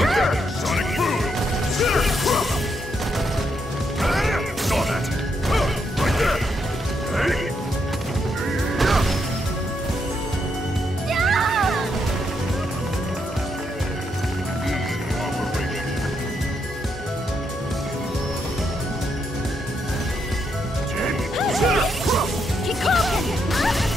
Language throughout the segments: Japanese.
Here!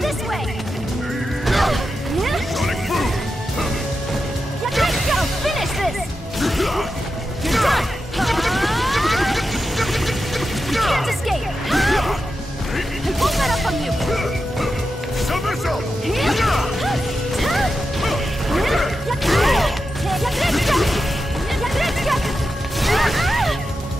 This way!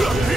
Sure!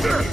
Like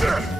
that!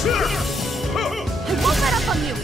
Vou para a família!